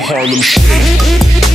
Harlem Shake.